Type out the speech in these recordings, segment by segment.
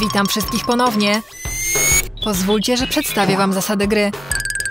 Witam wszystkich ponownie. Pozwólcie, że przedstawię wam zasady gry.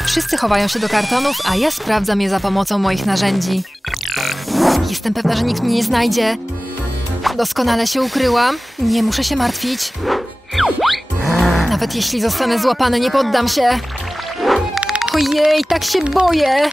Wszyscy chowają się do kartonów, a ja sprawdzam je za pomocą moich narzędzi. Jestem pewna, że nikt mnie nie znajdzie. Doskonale się ukryłam. Nie muszę się martwić. Nawet jeśli zostanę złapany, nie poddam się. Ojej, tak się boję.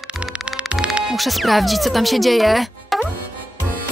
Muszę sprawdzić, co tam się dzieje.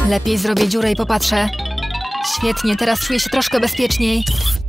Lepiej zrobię dziurę i popatrzę. Świetnie, teraz czuję się troszkę bezpieczniej.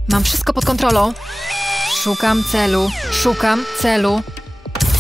Mam wszystko pod kontrolą. Szukam celu, szukam celu.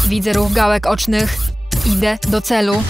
Widzę ruch gałek ocznych. Idę do celu.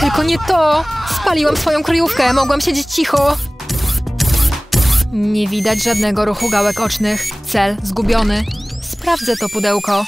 Tylko nie to! Spaliłam swoją kryjówkę, mogłam siedzieć cicho. Nie widać żadnego ruchu gałek ocznych. Cel zgubiony. Sprawdzę to pudełko.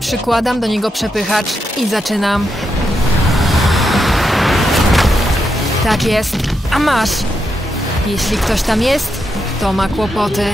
Przykładam do niego przepychacz i zaczynam. Tak jest. A masz! Jeśli ktoś tam jest, to ma kłopoty.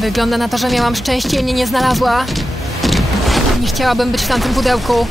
Wygląda na to, że miałam szczęście i mnie nie znalazła. Nie chciałabym być w tamtym pudełku.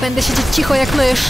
Będę siedzieć cicho jak mysz.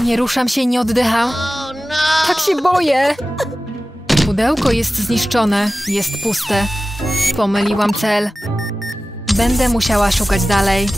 Nie ruszam się i nie oddycham. Tak się boję. Pudełko jest zniszczone, jest puste. Pomyliłam cel. Będę musiała szukać dalej.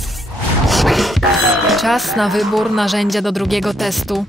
Czas na wybór narzędzia do drugiego testu.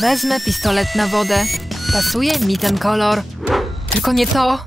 Wezmę pistolet na wodę. Pasuje mi ten kolor. Tylko nie to.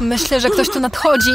Myślę, że ktoś tu nadchodzi.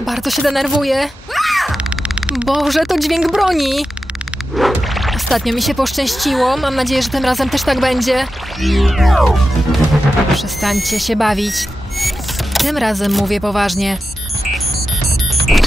Bardzo się denerwuję. Boże, to dźwięk broni. Ostatnio mi się poszczęściło. Mam nadzieję, że tym razem też tak będzie. Przestańcie się bawić. Tym razem mówię poważnie.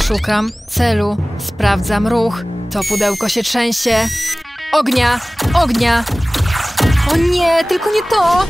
Szukam celu. Sprawdzam ruch. To pudełko się trzęsie. Ognia! Ognia! O nie, tylko nie to!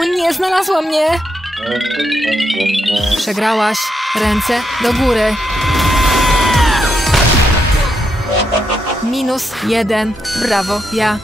O nie, znalazła mnie! Przegrałaś. Ręce do góry. Minus jeden. Brawo, ja.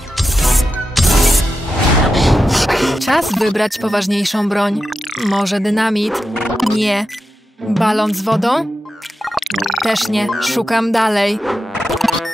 Czas wybrać poważniejszą broń. Może dynamit? Nie. Balon z wodą? Też nie. Szukam dalej.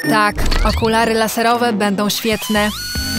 Tak, okulary laserowe będą świetne.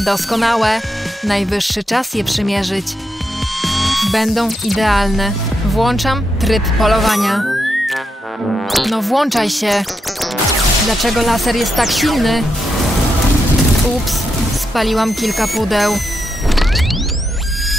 Doskonałe. Najwyższy czas je przymierzyć. Będą idealne. Włączam tryb polowania. No włączaj się. Dlaczego laser jest tak silny? Ups, spaliłam kilka pudeł.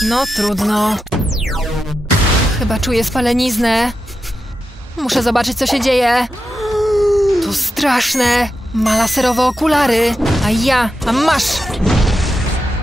No trudno. Chyba czuję spaleniznę. Muszę zobaczyć, co się dzieje. To straszne. Ma laserowe okulary. A ja, a masz.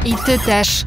I ty też.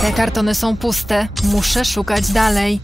Te kartony są puste. Muszę szukać dalej.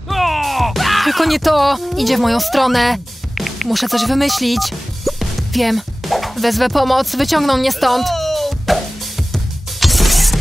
Tylko nie to. Idzie w moją stronę. Muszę coś wymyślić. Wiem. Wezwę pomoc. Wyciągną mnie stąd.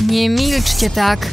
Nie milczcie tak.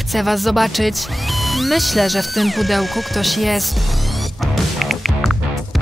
Chcę was zobaczyć. Myślę, że w tym pudełku ktoś jest.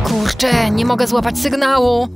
Kurczę, nie mogę złapać sygnału.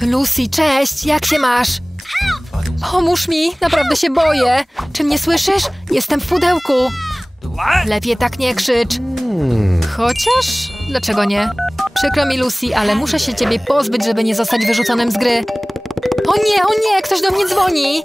Lucy, cześć, jak się masz? Pomóż mi, naprawdę się boję. Czy mnie słyszysz? Jestem w pudełku. Lepiej tak nie krzycz. Chociaż, dlaczego nie? Przykro mi, Lucy, ale muszę się ciebie pozbyć, żeby nie zostać wyrzuconym z gry. O nie, o nie, ktoś do mnie dzwoni.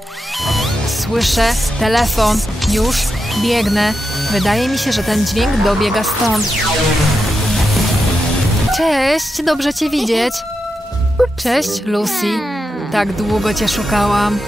Słyszę telefon. Już biegnę. Wydaje mi się, że ten dźwięk dobiega stąd. Cześć, dobrze cię widzieć. Cześć, Lucy. Tak długo cię szukałam.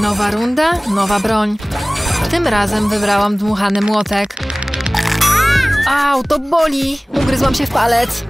Nowa runda, nowa broń. Tym razem wybrałam dmuchany młotek. Au, to boli! Ugryzłam się w palec.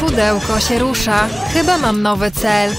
Pudełko się rusza. Chyba mam nowy cel.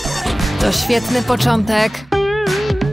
To świetny początek.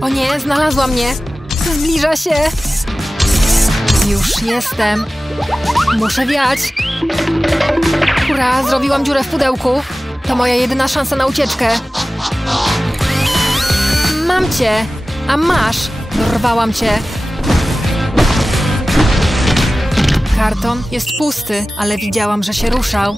O nie, znalazła mnie. Zbliża się. Już jestem. Muszę wiać. Hurra, zrobiłam dziurę w pudełku. To moja jedyna szansa na ucieczkę. Mam cię. A masz. Dorwałam cię. Karton jest pusty, ale widziałam, że się ruszał.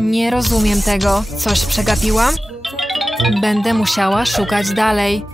Nie rozumiem tego. Coś przegapiłam? Będę musiała szukać dalej.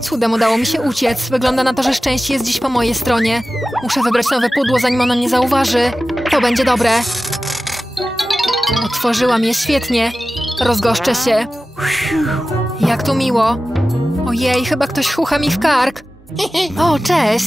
Cudem udało mi się uciec. Wygląda na to, że szczęście jest dziś po mojej stronie. Muszę wybrać nowe pudło, zanim ono mnie zauważy. To będzie dobre. Otworzyłam je świetnie. Rozgoszczę się. Jak tu miło. Ojej, chyba ktoś chucha mi w kark. O, cześć!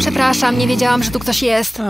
Przepraszam, nie wiedziałam, że tu ktoś jest.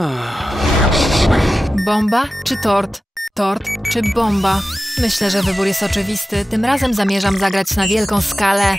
Bomba czy tort? Tort czy bomba? Myślę, że wybór jest oczywisty. Tym razem zamierzam zagrać na wielką skalę.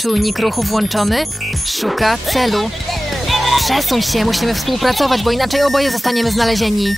Czujnik ruchu włączony? Szuka celu. Przesuń się, musimy współpracować, bo inaczej oboje zostaniemy znalezieni.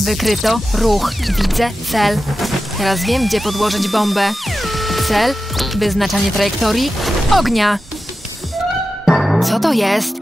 Wykryto ruch. Widzę cel. Teraz wiem, gdzie podłożyć bombę. Cel, wyznaczanie trajektorii, ognia. Co to jest?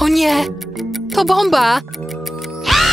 O nie! To bomba!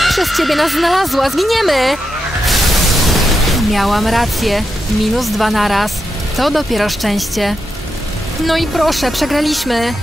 Przez ciebie nas znalazła, zginiemy! Miałam rację. Minus dwa naraz. To dopiero szczęście. No i proszę, przegraliśmy.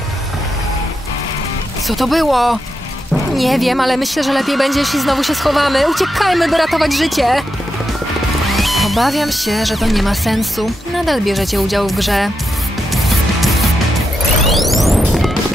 Co to było? Nie wiem, ale myślę, że lepiej będzie, jeśli znowu się schowamy. Uciekajmy, by ratować życie. Obawiam się, że to nie ma sensu. Nadal bierzecie udział w grze.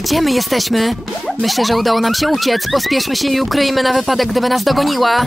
Gdzie my jesteśmy? Myślę, że udało nam się uciec. Pospieszmy się i ukryjmy na wypadek, gdyby nas dogoniła.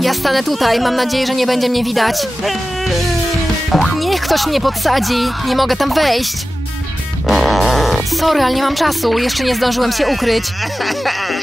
Ja stanę tutaj. Mam nadzieję, że nie będzie mnie widać. Niech ktoś mnie podsadzi. Nie mogę tam wejść. Sorry, ale nie mam czasu. Jeszcze nie zdążyłem się ukryć.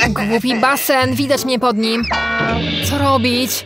Głupi basen. Widać mnie pod nim. Co robić?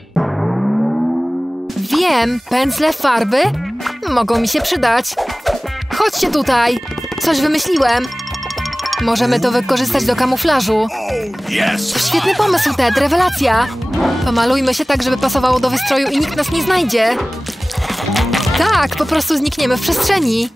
Wiem. Pędzle, farby? Mogą mi się przydać. Chodźcie tutaj. Coś wymyśliłem. Możemy to wykorzystać do kamuflażu. Świetny pomysł, Ted. Rewelacja. Pomalujmy się tak, żeby pasowało do wystroju i nikt nas nie znajdzie. Tak, po prostu znikniemy w przestrzeni.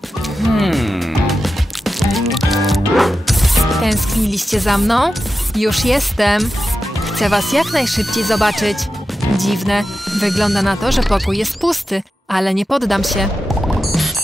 Tęskniliście za mną? Już jestem. Chcę was jak najszybciej zobaczyć. Dziwne. Wygląda na to, że pokój jest pusty, ale nie poddam się.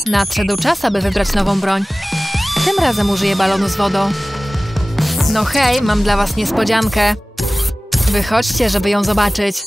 Nadszedł czas, aby wybrać nową broń. Tym razem użyję balonu z wodą. No hej, mam dla was niespodziankę. Wychodźcie, żeby ją zobaczyć.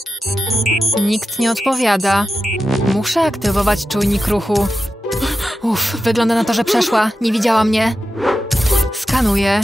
Nikt nie odpowiada. Muszę aktywować czujnik ruchu. Uff, wygląda na to, że przeszła. Nie widziała mnie. Skanuję.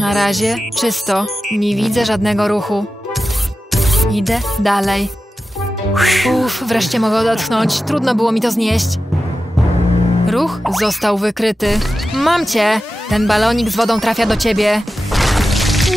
Na razie czysto. Nie widzę żadnego ruchu. Idę dalej. Uff, wreszcie mogę odetchnąć. Trudno było mi to znieść. Ruch został wykryty. Mam cię! Ten balonik z wodą trafia do ciebie.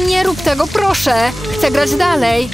Nie rób tego, proszę! Chcę grać dalej.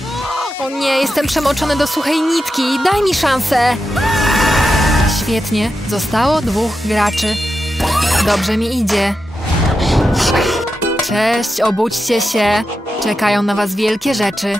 O nie, jestem przemoczony do suchej nitki. Daj mi szansę! Świetnie. Zostało dwóch graczy. Dobrze mi idzie. Cześć, obudźcie się. Czekają na was wielkie rzeczy.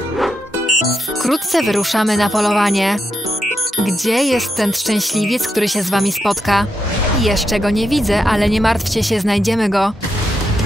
Wkrótce wyruszamy na polowanie. Gdzie jest ten szczęśliwiec, który się z wami spotka? Jeszcze go nie widzę, ale nie martwcie się, znajdziemy go.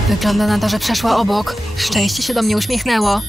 Wygląda na to, że przeszła obok. Szczęście się do mnie uśmiechnęło.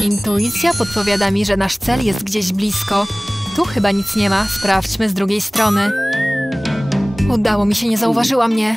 Intuicja podpowiada mi, że nasz cel jest gdzieś blisko. Tu chyba nic nie ma. Sprawdźmy z drugiej strony. Udało mi się, nie zauważyła mnie.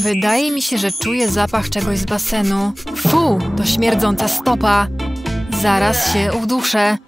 Wydaje mi się, że czuję zapach czegoś z basenu. Fu, to śmierdząca stopa. Zaraz się uduszę.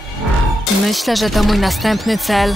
Myślę, że to mój następny cel.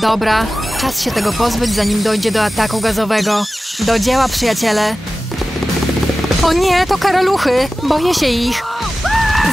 Dobra, czas się tego pozbyć, zanim dojdzie do ataku gazowego. Do dzieła, przyjaciele. O nie, to karaluchy! Boję się ich.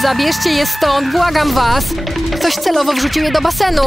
Zabierzcie je stąd, błagam was. Ktoś celowo wrzucił je do basenu.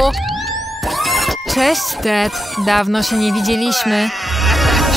Cześć, Ted. Dawno się nie widzieliśmy.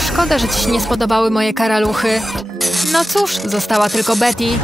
Szkoda, że ci się nie spodobały moje karaluchy. No cóż, została tylko Betty.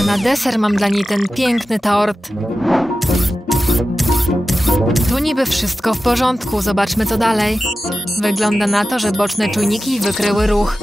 A na deser mam dla niej ten piękny tort. Tu niby wszystko w porządku, zobaczmy co dalej. Wygląda na to, że boczne czujniki wykryły ruch.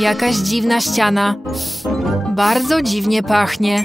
Jakaś dziwna ściana. Bardzo dziwnie pachnie.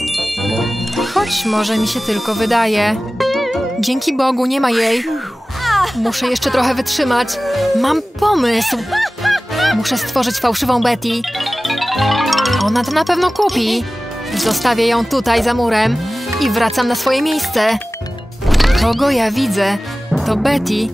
Choć może mi się tylko wydaje. Dzięki Bogu, nie ma jej. Muszę jeszcze trochę wytrzymać. Mam pomysł. Muszę stworzyć fałszywą Betty. Ona to na pewno kupi. Zostawię ją tutaj za murem i wracam na swoje miejsce. Kogo ja widzę? To Betty.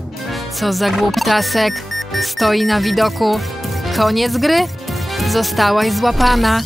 Co za głuptasek. Stoi na widoku. Koniec gry? Zostałaś złapana.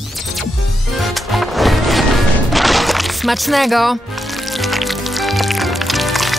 Smacznego!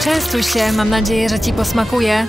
Częstuj się, mam nadzieję, że ci posmakuje.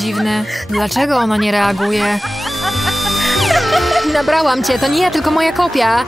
Dziwne. Dlaczego ona nie reaguje? Nabrałam cię, to nie ja, tylko moja kopia.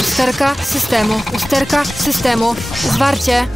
Usterka systemu, usterka systemu. Zwarcie.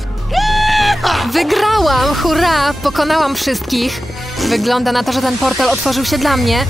Wygrałam! Hurra! Pokonałam wszystkich. Wygląda na to, że ten portal otworzył się dla mnie.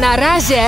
Na razie!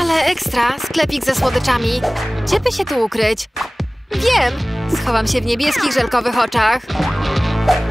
Ale ekstra, sklepik ze słodyczami. Gdzie by się tu ukryć? Wiem! Schowam się w niebieskich, żelkowych oczach.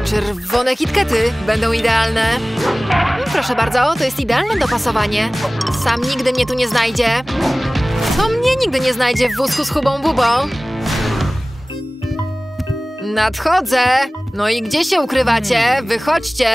Czerwone kitkety będą idealne. Mm, Proszę bardzo, to jest idealne dopasowanie. Sam nigdy mnie tu nie znajdzie. To mnie nigdy nie znajdzie w wózku z hubą bubą. Nadchodzę! No i gdzie się ukrywacie? Wychodźcie!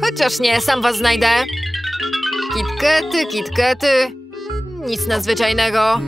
Chociaż nie, sam was znajdę. Kitkety, kitkety. Nic nadzwyczajnego.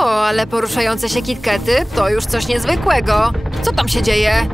O, ale poruszające się kitkety to już coś niezwykłego. Co tam się dzieje?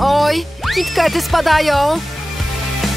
Oj, kitkety spadają.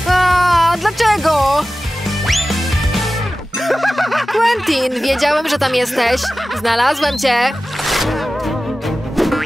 A, dlaczego? Quentin, wiedziałem, że tam jesteś. Znalazłem cię.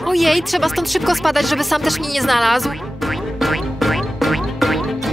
Ojej, trzeba stąd szybko spadać, żeby sam też mnie nie znalazł.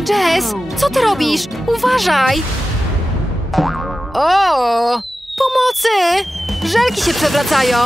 Jess, co ty robisz? Uważaj! O! Pomocy! Żelki się przewracają.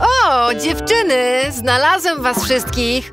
O, dziewczyny! Znalazłem was wszystkich.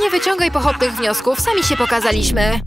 Nie wyciągaj pochopnych wniosków, sami się pokazaliśmy.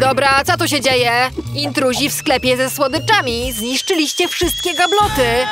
Dobra, co tu się dzieje? Intruzi w sklepie ze słodyczami. Zniszczyliście wszystkie gabloty.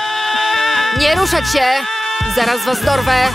Nie ruszać się! Zaraz was dorwę.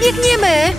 Biegniemy!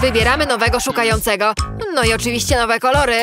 Wybieramy nowego szukającego. No i oczywiście nowe kolory.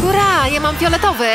Hurra, ja mam fioletowy.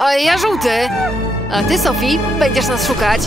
A ja żółty. A ty, Sophie, będziesz nas szukać.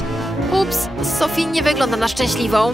Ups, Sophie nie wygląda na szczęśliwą.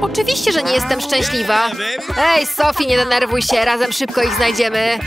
Oczywiście, że nie jestem szczęśliwa. Ej, Sophie, nie denerwuj się, razem szybko ich znajdziemy.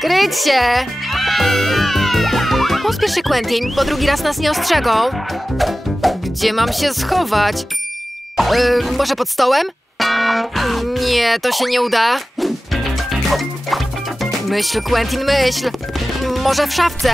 Kryć się! Pospiesz się, Quentin, bo drugi raz nas nie ostrzegą. Gdzie mam się schować? Yy, może pod stołem? Nie, to się nie uda. Myśl, Quentin, myśl. Może w szafce?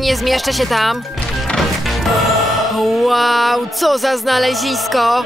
Nie zmieszczę się tam. Wow, co za znalezisko!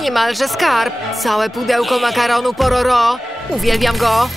Niemalże skarb. Całe pudełko makaronu pororo. Uwielbiam go.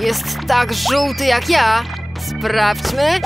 Jest tak żółty jak ja. Sprawdźmy.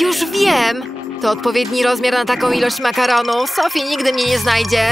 Już wiem! To odpowiedni rozmiar na taką ilość makaronu. Sophie nigdy mnie nie znajdzie.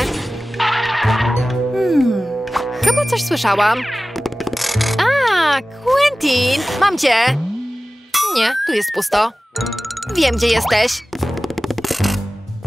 Hmm, chyba coś słyszałam. A, Quentin! Mam cię! Nie, tu jest pusto. Wiem, gdzie jesteś.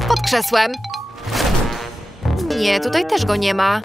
Pod krzesłem. Nie, tutaj też go nie ma.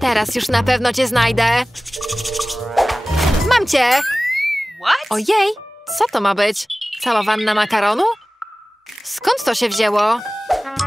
Teraz już na pewno cię znajdę. Mam cię! Ojej, co to ma być? Cała wanna makaronu? Skąd to się wzięło?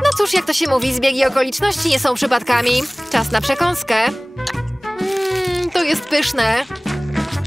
No cóż, jak to się mówi, zbiegi okoliczności nie są przypadkami. Czas na przekąskę. Mmm, to jest pyszne.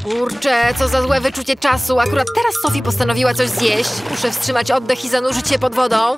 Kurczę, co za złe wyczucie czasu. Akurat teraz Sophie postanowiła coś zjeść. Muszę wstrzymać oddech i zanurzyć się pod wodą.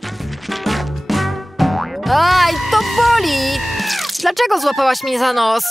Aj, to boli! Dlaczego złapałaś mnie za nos?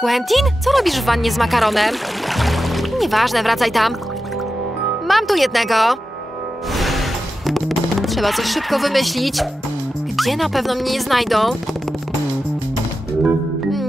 Quentin, co robisz w wannie z makaronem? Nieważne, wracaj tam. Mam tu jednego. Trzeba coś szybko wymyślić. Gdzie na pewno mnie nie znajdą?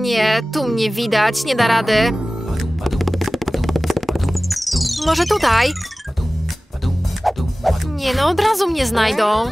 Nie, tu mnie widać, nie da rady. Może tutaj? Nie no, od razu mnie znajdą.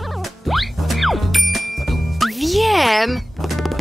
Wiem!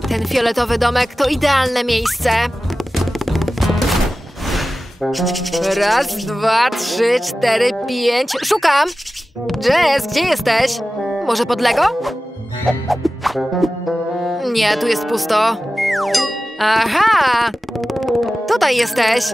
Ten fioletowy domek to idealne miejsce. Raz, dwa, trzy, cztery, pięć. Szukam! Jess, gdzie jesteś? Może pod Lego? Nie, tu jest pusto. Aha! Tutaj jesteś.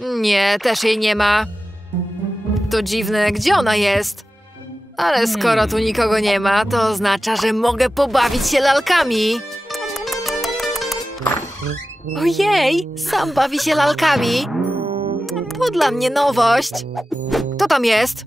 Nie, też jej nie ma. To dziwne, gdzie ona jest? Ale skoro tu nikogo nie ma, to oznacza, że mogę pobawić się lalkami. Ojej, sam bawi się lalkami. To dla mnie nowość. Kto tam jest?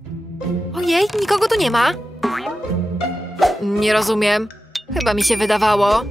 Ojej, nikogo tu nie ma. Nie rozumiem. Chyba mi się wydawało.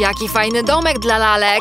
Jaki fajny domek dla lalek.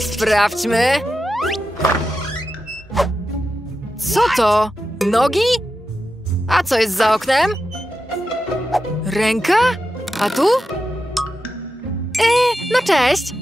Sprawdźmy. Co to? Nogi? A co jest za oknem? Ręka? A tu? E, no cześć.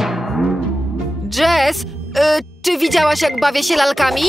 Jess, e, czy widziałaś jak bawię się lalkami?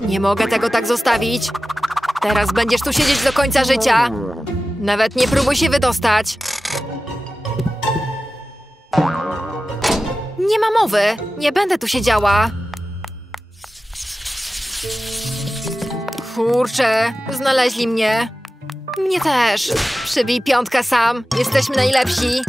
Nie mogę tego tak zostawić. Teraz będziesz tu siedzieć do końca życia. Nawet nie próbuj się wydostać. Nie ma mowy. Nie będę tu siedziała. Kurczę, znaleźli mnie. Mnie też. Przybij piątkę sam. Jesteśmy najlepsi.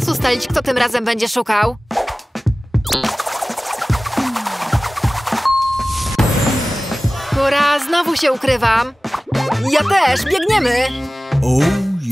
Czas ustalić, kto tym razem będzie szukał. Hurra, znowu się ukrywam. Ja też, biegniemy. Oh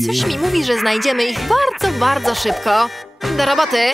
Coś mi mówi, że znajdziemy ich bardzo, bardzo szybko. Do roboty.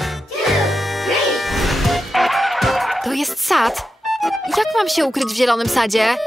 To jest sad. Jak mam się ukryć w zielonym sadzie?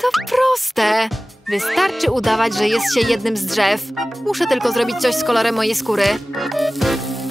To proste. Wystarczy udawać, że jest się jednym z drzew. Muszę tylko zrobić coś z kolorem mojej skóry.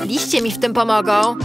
Liście mi w tym pomogą.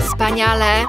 Wspaniale.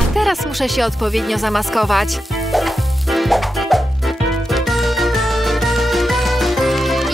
A teraz muszę się odpowiednio zamaskować.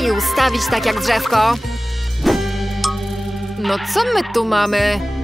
I ustawić tak jak drzewko. No co my tu mamy?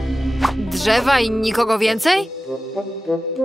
Drzewa i nikogo więcej?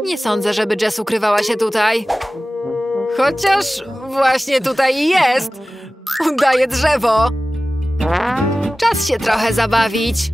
Nie sądzę, żeby Jess ukrywała się tutaj. Chociaż właśnie tutaj jest. Udaje drzewo. Czas się trochę zabawić.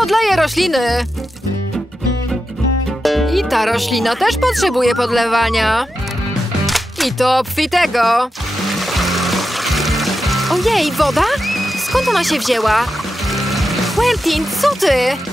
Podleję rośliny. I ta roślina też potrzebuje podlewania. I to obfitego. Ojej, woda? Skąd ona się wzięła? Quentin, co ty?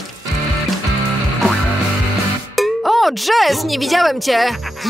O, Jess, nie widziałem cię.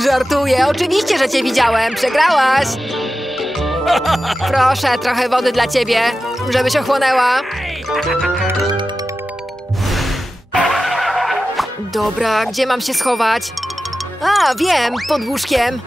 Żartuję, oczywiście, że cię widziałem. Przegrałaś. Proszę, trochę wody dla ciebie, żebyś ochłonęła. Dobra, gdzie mam się schować? A, wiem, pod łóżkiem.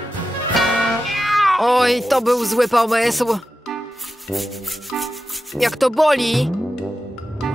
Oj, to był zły pomysł. Jak to boli.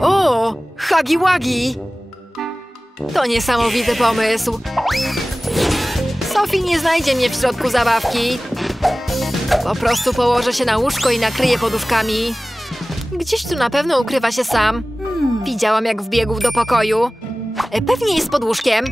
O, hagi wagi. To niesamowity pomysł. Sophie nie znajdzie mnie w środku zabawki. Po prostu położę się na łóżko i nakryję poduszkami. Gdzieś tu na pewno ukrywa się sam. Widziałam, jak wbiegł do pokoju. E, Pewnie jest pod łóżkiem.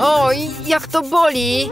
Oj, jak to boli.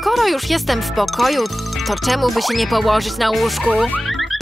Skoro już jestem w pokoju, to czemu by się nie położyć na łóżku?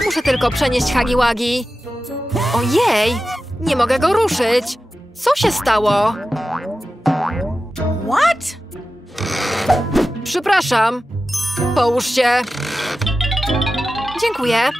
Muszę tylko przenieść Hagiłagi. Ojej, nie mogę go ruszyć. Co się stało? What? Przepraszam. Połóż się. Dziękuję.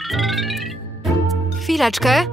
Chwileczkę.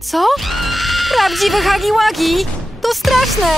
Co? Prawdziwy Hagiłagi! To straszne!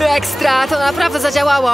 Ekstra, to naprawdę zadziałało.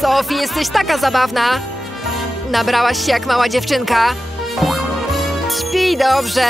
Sophie, jesteś taka zabawna. Nabrałaś się jak mała dziewczynka. Śpij dobrze.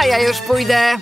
A ja już pójdę.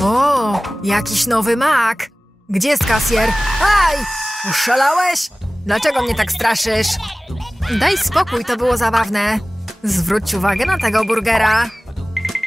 O, jakiś nowy mak. Gdzie jest kasjer? Aj! Oszalałeś? Dlaczego mnie tak straszysz? Daj spokój, to było zabawne. Zwróć uwagę na tego burgera.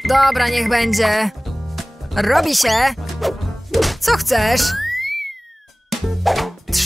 Dobra, niech będzie. Robi się. Co chcesz?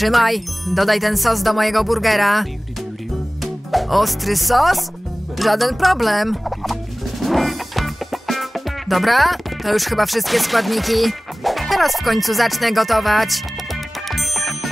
Trzymaj, dodaj ten sos do mojego burgera. Ostry sos? Żaden problem. Dobra, to już chyba wszystkie składniki. Teraz w końcu zacznę gotować.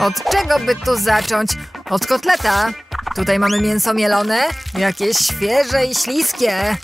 Od czego by tu zacząć? Od kotleta. Tutaj mamy mięso mielone, jakieś świeże i śliskie.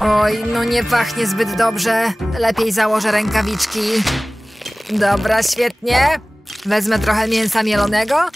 Oj, no nie pachnie zbyt dobrze. Lepiej założę rękawiczki. Dobra, świetnie. Wezmę trochę mięsa mielonego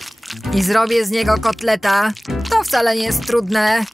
i zrobię z niego kotleta. To wcale nie jest trudne.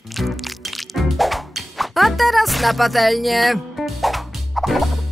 A teraz na patelnię.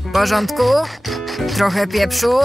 W porządku. Trochę pieprzu.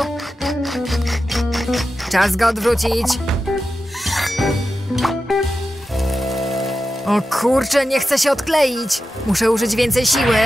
Czas go odwrócić. O kurczę, nie chce się odkleić. Muszę użyć więcej siły.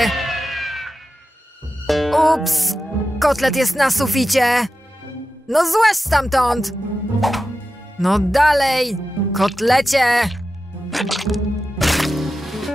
Ups! Kotlet jest na suficie. No złaź stamtąd! No dalej, kotlecie!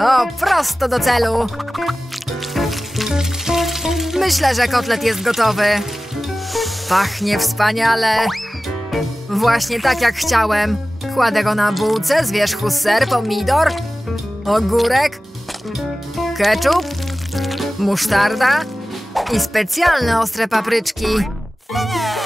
O, prosto do celu. Myślę, że kotlet jest gotowy. Pachnie wspaniale. Właśnie tak jak chciałem. Kładę go na bułce z wierzchu ser, pomidor, ogórek, ketchup, musztarda i specjalne ostre papryczki.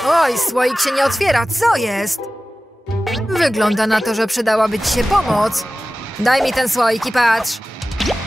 Oj, słoik się nie otwiera, co jest? Wygląda na to, że przydałaby ci się pomoc. Daj mi ten słoik i patrz.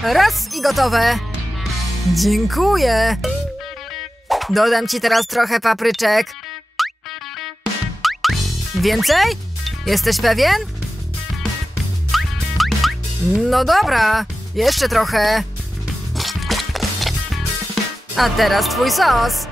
Raz i gotowe. Dziękuję. Dodam ci teraz trochę papryczek. Więcej? Jesteś pewien? No dobra, jeszcze trochę. A teraz twój sos.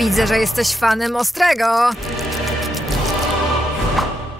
Widzę, że jesteś fanem ostrego.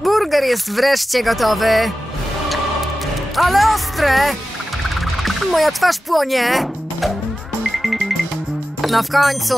Burger jest wreszcie gotowy. Ale ostre! Moja twarz płonie. No w końcu.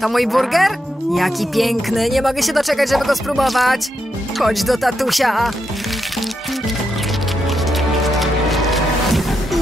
To mój burger? Jaki piękny. Nie mogę się doczekać, żeby go spróbować. Chodź do tatusia.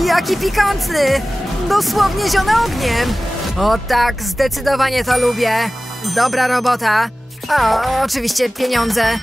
Jaki pikantny. Dosłownie ziony ogniem. O tak, zdecydowanie to lubię. Dobra robota. O, oczywiście pieniądze.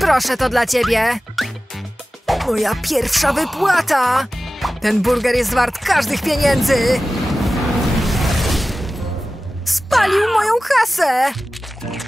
Proszę, to dla ciebie. Moja pierwsza wypłata. Ten burger jest wart każdych pieniędzy. Spalił moją kasę.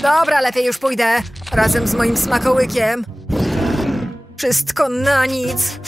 Dobra, lepiej już pójdę. Razem z moim smakołykiem. Wszystko na nic.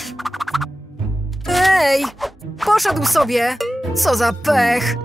Ej, poszedł sobie. Co za pech.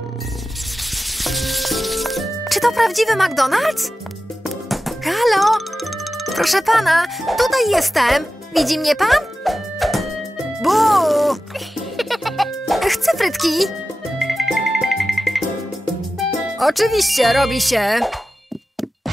To prawdziwy McDonald's? Halo? Proszę pana, tutaj jestem. Widzi mnie pan? Bu! Chcę frytki. Oczywiście, robi się.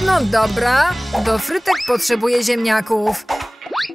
No dobra, do frytek potrzebuję ziemniaków.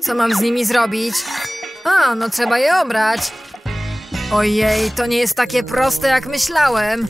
Co mam z nimi zrobić? A, no trzeba je obrać. Ojej, to nie jest takie proste, jak myślałem.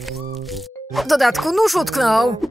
W dodatku nóż utknął.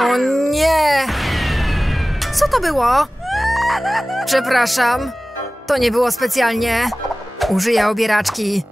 O nie! Co to było? Przepraszam. To nie było specjalnie. Użyję obieraczki.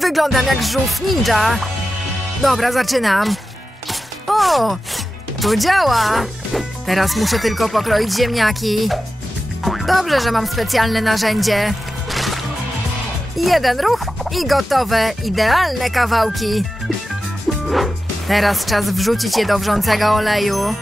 Wyglądam jak żółw ninja. Dobra, zaczynam. O! To działa! Teraz muszę tylko pokroić ziemniaki. Dobrze, że mam specjalne narzędzie. Jeden ruch i gotowe, idealne kawałki. Teraz czas wrzucić je do wrzącego oleju.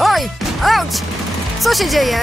Oj! Auć! Co się dzieje?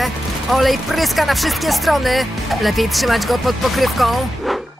Olej pryska na wszystkie strony. Lepiej trzymać go pod pokrywką.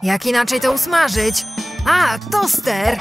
Jak inaczej to usmażyć? A, toster!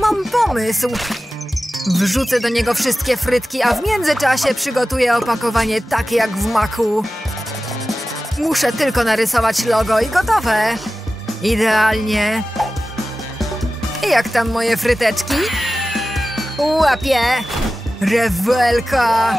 Mam pomysł. Wrzucę do niego wszystkie frytki, a w międzyczasie przygotuję opakowanie takie jak w maku. Muszę tylko narysować logo i gotowe. Idealnie. Jak tam moje fryteczki? Łapie! Rewelka!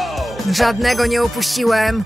Żadnego nie upuściłem.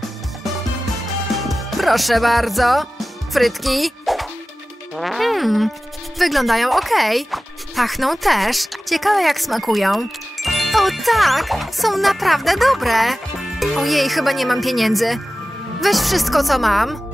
Proszę bardzo. Frytki. Hmm, wyglądają ok. Pachną też. Ciekawe jak smakują. O tak, są naprawdę dobre. Ojej, chyba nie mam pieniędzy. Weź wszystko, co mam.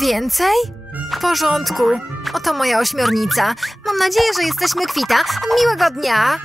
Więcej? W porządku. Oto moja ośmiornica. Mam nadzieję, że jesteśmy kwita. Miłego dnia.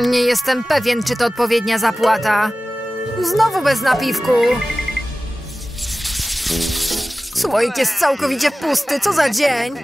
Nie jestem pewien, czy to odpowiednia zapłata. Znowu bez napiwku. Słoik jest całkowicie pusty. Co za dzień.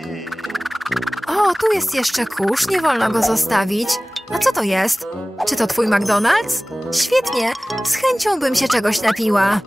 O, tu jest jeszcze kurz. Nie wolno go zostawić. A co to jest? Czy to twój McDonald's? Świetnie. Z chęcią bym się czegoś napiła.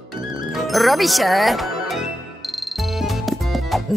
Robi się.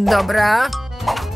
Dobra.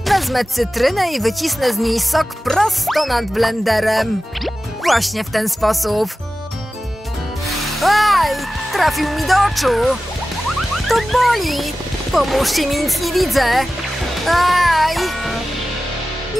Wezmę cytrynę i wycisnę z niej sok prosto nad blenderem. Właśnie w ten sposób. Aj! Trafił mi do oczu! To boli! Pomóżcie mi, nic nie widzę! Aj!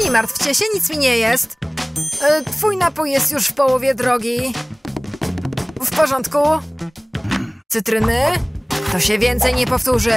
Nie martwcie się, nic mi nie jest. E, Twój napój jest już w połowie drogi. W porządku? Cytryny? To się więcej nie powtórzy.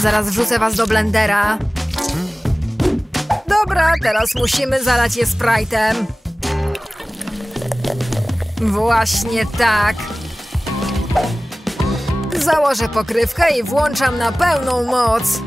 Zaraz wrzucę was do blendera. Dobra, teraz musimy zalać je Sprite'em. Właśnie tak. Założę pokrywkę i włączam na pełną moc.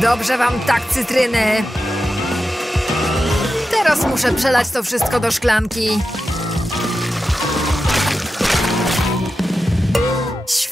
Dobrze wam tak, cytryny. Teraz muszę przelać to wszystko do szklanki.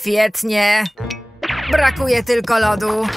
Świetnie. Brakuje tylko lodu.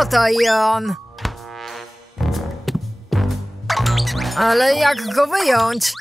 Oto i on. Ale jak go wyjąć?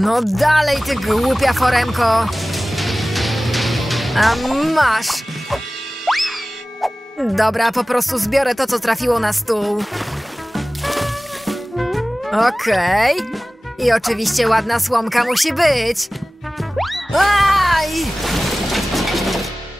No dalej, ty głupia foremko. A masz. Dobra, po prostu zbiorę to, co trafiło na stół. Okej. Okay. I oczywiście ładna słomka musi być. Aj!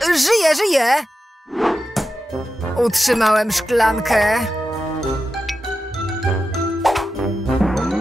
Żyję, żyję! Utrzymałem szklankę.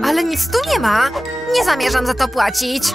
Ale nic tu nie ma. Nie zamierzam za to płacić.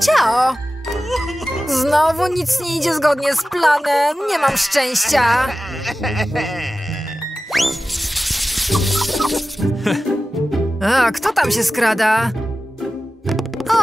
Ciao! Znowu nic nie idzie zgodnie z planem. Nie mam szczęścia. A, kto tam się skrada?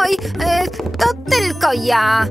Oj, e, to tylko ja.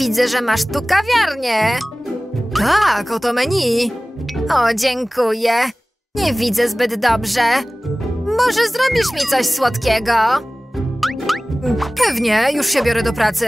Widzę, że masz tu kawiarnię. Tak, oto menu. O, dziękuję. Nie widzę zbyt dobrze. Może zrobisz mi coś słodkiego? Pewnie, już się biorę do pracy.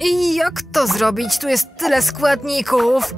I jak to zrobić? Tu jest tyle składników.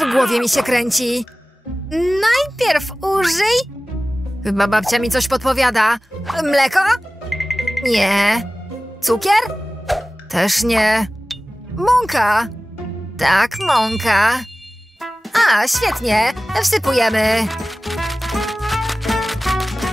W głowie mi się kręci. Najpierw użyj... Chyba babcia mi coś podpowiada. Mleko? Nie. Cukier? Też nie. Mąka? Tak, mąka. A, świetnie. Wsypujemy.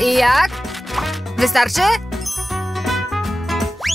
I jak? Wystarczy?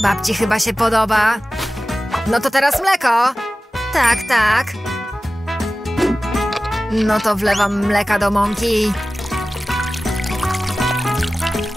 Babci chyba się podoba. No to teraz mleko. Tak, tak. No to wlewam mleka do mąki.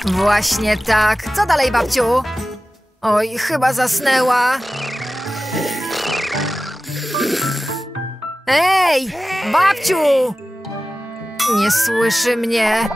Właśnie tak. Co dalej, babciu? Oj, chyba zasnęła. Ej, babciu! Nie słyszy mnie.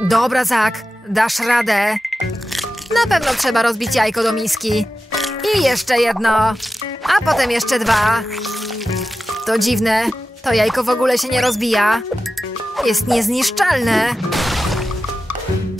Dobra, Zak, dasz radę. Na pewno trzeba rozbić jajko do miski. I jeszcze jedno. A potem jeszcze dwa. To dziwne. To jajko w ogóle się nie rozbija. Jest niezniszczalne.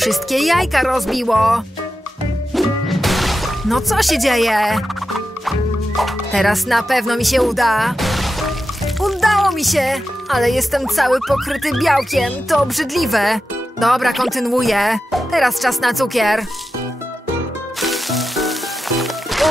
Wszystkie jajka rozbiło. No co się dzieje? Teraz na pewno mi się uda. Udało mi się, ale jestem cały pokryty białkiem. To obrzydliwe. Dobra, kontynuuję. Teraz czas na cukier.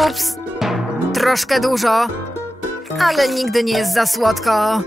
Ups. Troszkę dużo. Ale nigdy nie jest za słodko.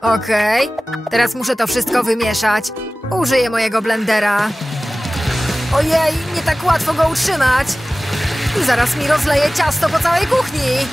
Okej. Okay. Teraz muszę to wszystko wymieszać. Użyję mojego blendera. Ojej, nie tak łatwo go utrzymać. Zaraz mi rozleje ciasto po całej kuchni.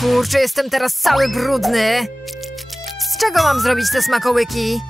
Kurczę, jestem teraz cały brudny. Z czego mam zrobić te smakołyki?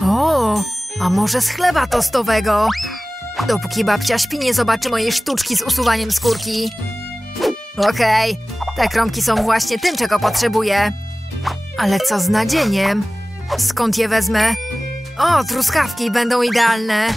O, a może z chleba tostowego? Dopóki babcia śpi, nie zobaczy mojej sztuczki z usuwaniem skórki. Okej, okay, te kromki są właśnie tym, czego potrzebuję. Ale co z nadzieniem? Skąd je wezmę? O, truskawki będą idealne.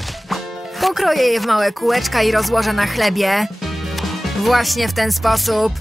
Pokroję je w małe kółeczka i rozłożę na chlebie. Właśnie w ten sposób.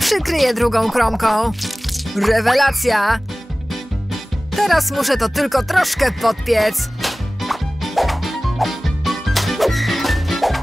Przykryję drugą kromką. Rewelacja! Teraz muszę to tylko troszkę podpiec.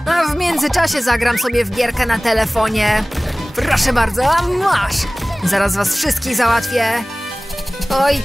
A w międzyczasie zagram sobie w gierkę na telefonie. Proszę bardzo, masz! Zaraz was wszystkich załatwię. Oj,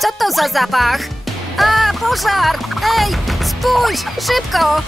co to za zapach? A, pożar! Ej, spójrz, szybko!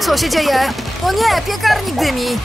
Co się dzieje? O nie, piekarnik dymi!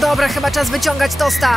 Dobra, chyba czas wyciągać tosta.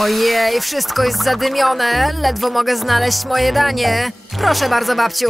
Ojej, wszystko jest zadymione. Ledwo mogę znaleźć moje danie. Proszę bardzo, babciu.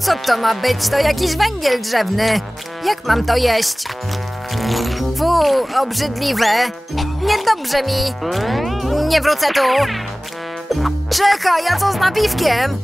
Co to ma być? To jakiś węgiel drzewny. Jak mam to jeść? Fu, obrzydliwe. Niedobrze mi. Nie wrócę tu. Czekaj, ja co z napiwkiem?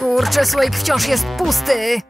Kurczę, słoik wciąż jest pusty.